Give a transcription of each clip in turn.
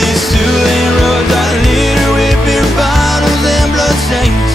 These two lane roads are littered with beer bottles and bloodstains.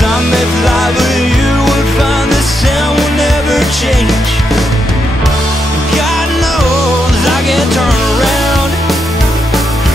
Time may fly, but you find this town will never change. God knows I get turned around,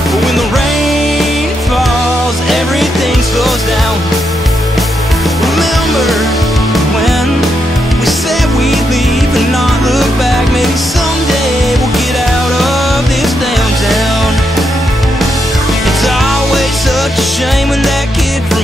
but when the rain falls, everything slows down. Remember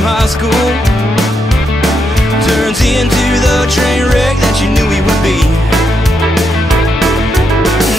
high school. Turns into the train wreck that you knew he would be.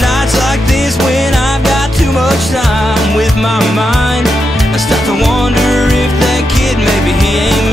Nights like this when I've got too much time with my mind, I start to wonder if that kid maybe he ain't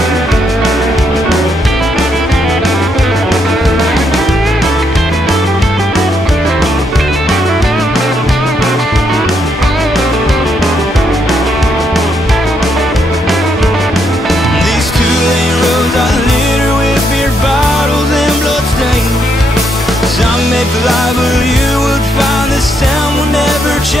You would find this town will never change.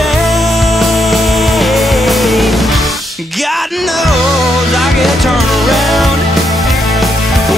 God knows I get turned around,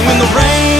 when the rain